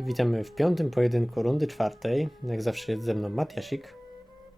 Witamy w piątym pojedynku rundy czwartej. Jak zawsze jest ze mną Matiasik.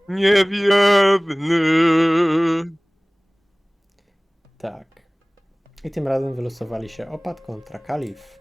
Niewiewny. Tak. I tym razem wylosowali się Opad kontra Kalif.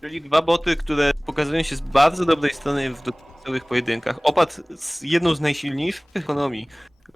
Czyli dwa boty, które pokazują się z bardzo dobrej strony w dotychczasowych pojedynkach. Opad z jedną z najsilniejszych ekonomii,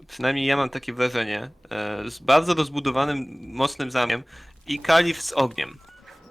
przynajmniej ja mam takie wrażenie, e, z bardzo rozbudowanym, mocnym zamiem i Kalif z ogniem.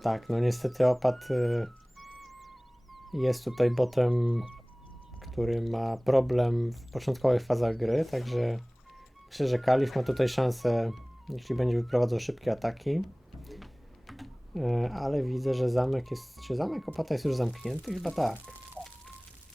Tak, no niestety Opad y, jest tutaj botem, który ma problem w początkowych fazach gry, także myślę, że Kalif ma tutaj szansę, jeśli będzie wyprowadzał szybkie ataki. Y, Ale widzę, że zamek jest. Czy zamek Opata jest już zamknięty? Chyba tak.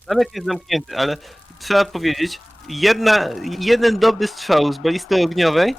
Zamek jest zamknięty, ale trzeba powiedzieć, jedna, jeden dobry strzał z balisty ogniowej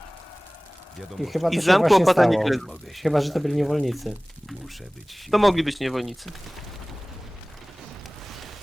I chyba i się zamku właśnie opata nie stało. klęczy. Chyba, że to byli niewolnicy. To mogli być niewolnicy.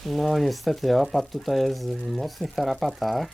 No niestety, opad tutaj jest w mocnych tarapatach.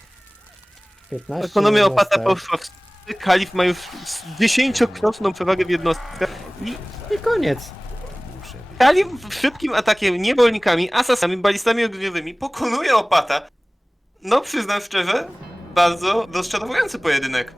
15 Ekonomia opata jednostek. poszła w styk, Kalif ma już dziesięciokrotną przewagę w jednostkach i I koniec. Kalif szybkim atakiem, niewolnikami, asasami, balistami ogniowymi pokonuje opata. No przyznam szczerze, bardzo rozczarowujący pojedynek.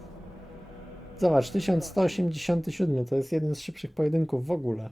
Zobacz, 1187 to jest jeden z szybszych pojedynków w ogóle.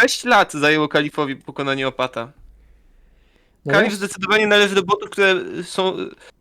6 lat zajęło Kalifowi pokonanie opata. No Kalif wiesz, zdecydowanie należy do botów, które są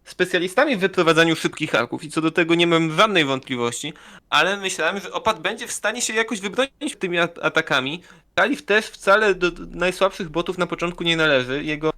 specjalistami w wyprowadzaniu szybkich arków i co do tego nie mam żadnej wątpliwości, ale myślałem, że opat będzie w stanie się jakoś wybronić tymi at- atakami. Kalif też wcale do najsłabszych botów na początku nie należy. Jego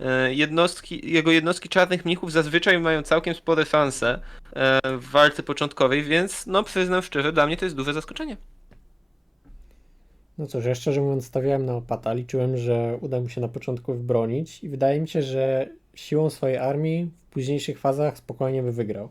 e, jednostki, jego jednostki czarnych mnichów zazwyczaj mają całkiem spore szanse e, w walce początkowej, więc no przyznam szczerze, dla mnie to jest duże zaskoczenie. No cóż, ja szczerze mówiąc stawiałem na opata. Liczyłem, że uda mu się na początku wybronić i wydaje mi się, że siłą swojej armii w późniejszych fazach spokojnie by wygrał.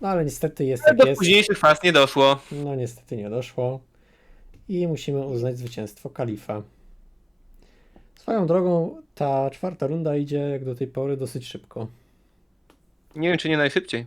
No ale niestety jest jak Do jest. późniejszych faz nie doszło. No niestety nie doszło. I musimy uznać zwycięstwo Kalifa. Swoją drogą ta czwarta runda idzie jak do tej pory dosyć szybko. Nie wiem, czy nie najszybciej.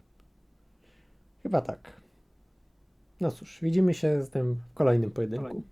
Chyba tak. No cóż, widzimy się z tym w kolejnym pojedynku.